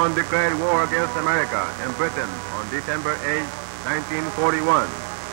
Nippon declared war against America and Britain on December 8, 1941.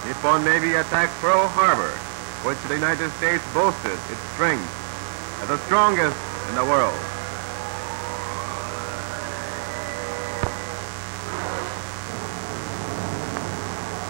Nippon Navy attacked Pearl Harbor, which the United States boasted its strength as the strongest in the world.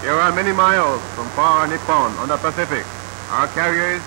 Here are many miles from far Nippon on the Pacific. Our carriers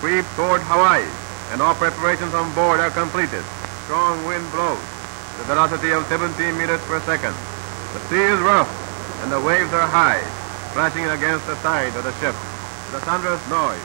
sweep toward Hawaii, and all preparations on board are completed. Strong wind blows a velocity of 17 meters per second. The sea is rough, and the waves are high, crashing against the side of the ship. The thunderous noise.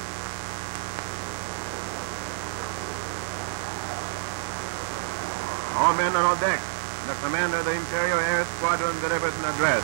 All men are on deck. The commander of the Imperial Air Squadron delivers an address.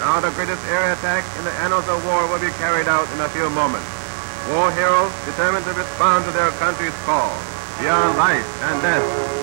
Now the greatest air attack in the annals of war will be carried out in a few moments. War heroes determined to respond to their country's call, beyond life and death.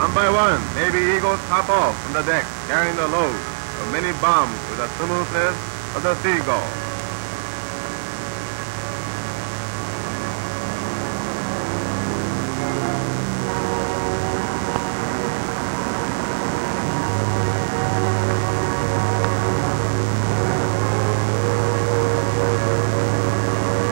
One by one, Navy Eagles hop off from the deck, carrying the load of many bombs with the smoothness of the seagull.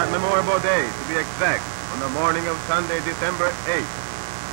That memorable day, to be exact, on the morning of Sunday, December 8th,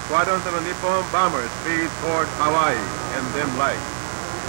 squadrons of the Nippon bombers speed toward Hawaii in dim light.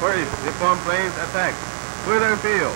First, Nippon planes attack Wheeler Field,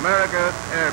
America's air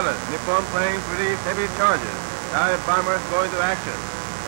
Island, Nippon planes release heavy charges. Dive bombers go into action.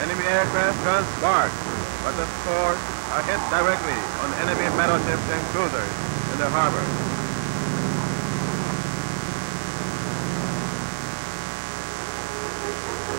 Enemy aircraft guns bark, but the scores are hit directly on enemy battleships and cruisers in the harbor.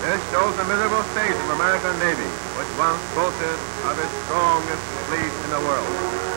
This shows the miserable state of American Navy, which once boasted of its strongest fleet in the world.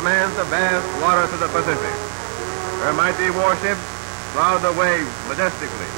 Commands the vast waters of the Pacific. Her mighty warships plow the waves majestically.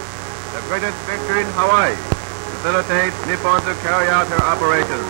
The greatest victory in Hawaii facilitates Nippon to carry out her operations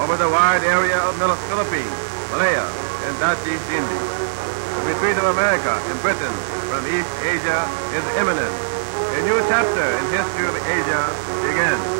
over the wide area of the Philippines, Malaya, and Dutch East Indies. The retreat of America and Britain from East Asia is imminent. A new chapter in the history of Asia begins.